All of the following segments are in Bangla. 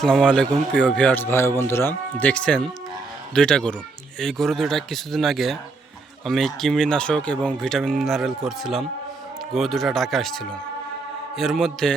আসসালামু আলাইকুম, প্রিয় ভিউয়ার্স, ভাই বন্ধুরা। দেখছেন দুইটা গরু। এই গরু দুইটা কিছুদিন আগে আমি কৃমিনাশক এবং ভিটামিন মিনারেল করছিলাম। গরু দুটা ডাকা আসছিল। এর মধ্যে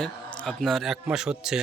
আপনার এক মাস হচ্ছে।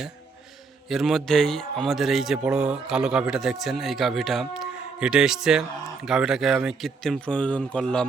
এর মধ্যেই আমাদের এই যে বড় কালো গাভিটা দেখছেন, এই গাভিটা হেঁটে এসছে। গাভিটাকে আমি কৃত্রিম প্রয়োজন করলাম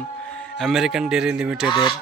আমেরিকান ডেয়ারি লিমিটেডের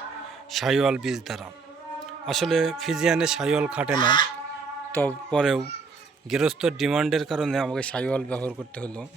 সাইওয়াল বীজ দ্বারা। আসলে ফিজিয়ানে সাইওয়াল খাটে না, তো পরেও গৃহস্থ ডিমান্ডের কারণে আমাকে সাইওয়াল ব্যবহার করতে হলো।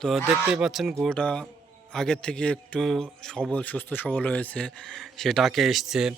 তো দেখতেই পাচ্ছেন গরুটা আগের থেকে একটু সবল, সুস্থ, সবল হয়েছে। সে ডাকে এসছে,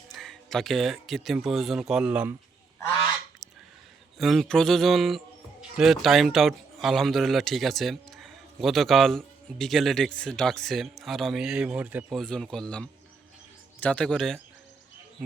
তাকে কৃত্রিম প্রয়োজন করলাম। প্রযোজনের টাইমটাও আলহামদুলিল্লাহ ঠিক আছে। গতকাল বিকেলে ডেকছে, ডাকছে, আর আমি এই মুহূর্তে প্রয়োজন করলাম। যাতে করে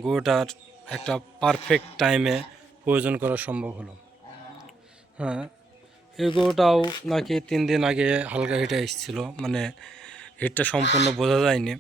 গরুটার একটা পারফেক্ট টাইমে প্রয়োজন করা সম্ভব হলো। হ্যাঁ এই গরুটাও নাকি তিন দিন আগে হালকা হিটে এসেছিল মানে হিটটা সম্পূর্ণ বোঝা যায়নি।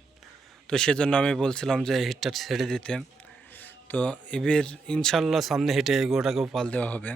তো সেজন্য আমি বলছিলাম যে হিটটা ছেড়ে দিতে। তো এবার ইনশাল্লাহ সামনে হেঁটে এই গরুটাকেও পাল দেওয়া হবে।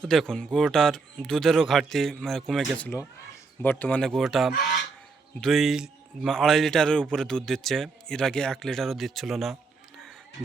তো দেখুন, গরুটার দুধেরও ঘাটতি মানে কমে গেছিল। বর্তমানে গরুটা দুই আড়াই লিটারের উপরে দুধ দিচ্ছে। এর আগে এক লিটারও দিচ্ছিল না।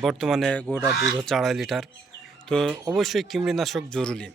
বর্তমানে গরুটার দুধ হচ্ছে আড়াই লিটার। তো অবশ্যই কৃমিনাশক জরুরি।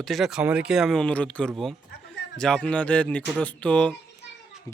প্রতিটা খামারিকে আমি অনুরোধ করব যে আপনাদের নিকটস্থ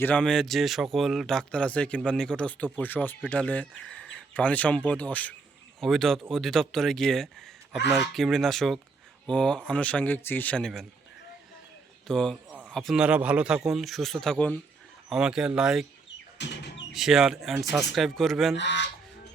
গ্রামে যে সকল ডাক্তার আছে কিংবা নিকটস্থ পশু হসপিটালে প্রাণী সম্পদ অধিদপ্তরে গিয়ে আপনার কৃমিনাশক ও আনুষঙ্গিক চিকিৎসা নেবেন। তো আপনারা ভালো থাকুন, সুস্থ থাকুন, আমাকে লাইক, শেয়ার অ্যান্ড সাবস্ক্রাইব করবেন।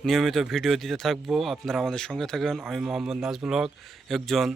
নিয়মিত ভিডিও দিতে থাকব, আপনারা আমাদের সঙ্গে থাকবেন আমি মোহাম্মদ নাজমুল হক, একজন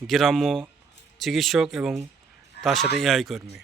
গ্রাম্য চিকিৎসক এবং তার সাথে এআই কর্মী।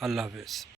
আল্লাহ হাফেজ।